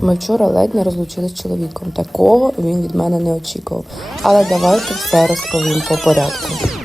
Ми вчора ледь не розлучились з чоловіком. Такого він від мене не очікував. Але давайте все розповім по порядку.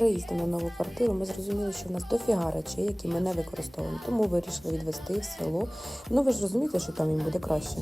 З переїздом на нову квартиру ми зрозуміли, що в нас дофіга речей, які ми не використовуємо. Тому вирішили відвести в село. Ну ви ж розумієте, що там їм буде краще.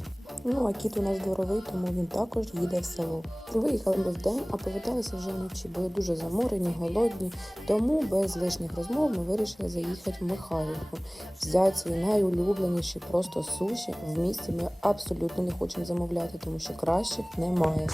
Ну а кіт у нас дворовий, тому він також їде в село. Виїхали ми вдень, а поверталися вже вночі. Були дуже заморені, голодні. Тому без лишніх розмов ми вирішили заїхати в Михайлівку, взяти свої найулюбленіші просто суші. В місті ми абсолютно не хочемо замовляти, тому що кращих немає.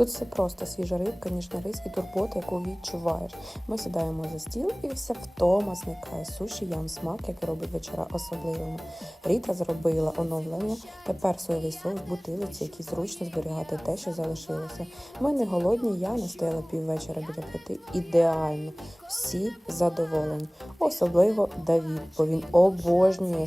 Тут все просто свіжа рибка, ніжна рис і турбота, яку відчуваєш. Ми сідаємо за стіл і вся втома зникає. Суші ям смак, який робить вечора особливими. Ріта зробила оновлення, тепер соєвий соус, бутилиці, які зручно зберігати те, що залишилося. Ми не голодні, я не стояла піввечора біля плити. Ідеально. Всі задоволені. Особливо Давід, бо він обожнює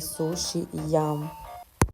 суші ям.